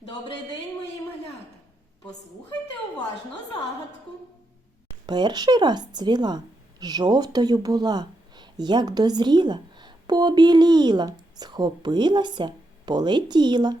Добрий день, мої малята. Послухайте уважно загадку. Перший раз цвіла, жовтою була, як дозріла, побіліла, схопилася, полетіла.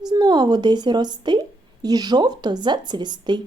Знову десь рости й жовто зацвісти.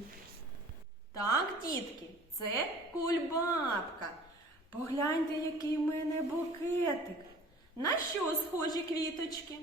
Так, дітки, це кульбабка. Погляньте, який в мене букетик. На що схожі квіточки?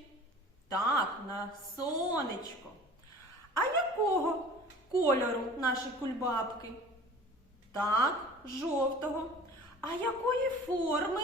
Так, на сонечко. А якого кольору наші кульбабки? Так, жовтого. А якої форми?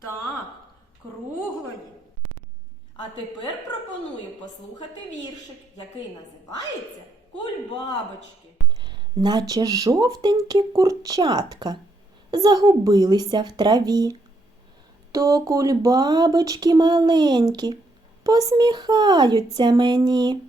Так, круглої. А тепер пропоную послухати віршик, який називається Кульбабочки. наче жовтенькі курчатка, загубилися в траві. То кульбабочки маленькі посміхаються мені.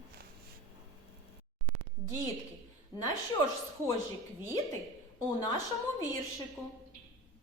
Дітки, на що ж схожі квіти у нашому віршику?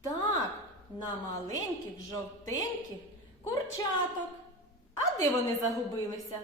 Так, на маленьких жовтеньких курчаток. А де вони загубилися?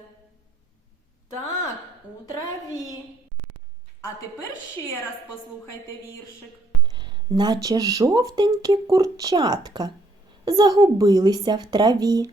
Так, у траві. А тепер ще раз послухайте віршик. наче жовтенькі курчатка, загубилися в траві.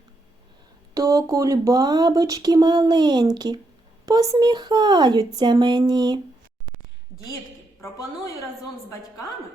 То кульбабочки маленькі посміхаються мені. Дітки, пропоную разом з батьками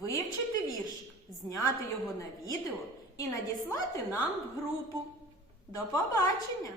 вивчити віршик, зняти його на відео і надіслати нам в групу. До побачення!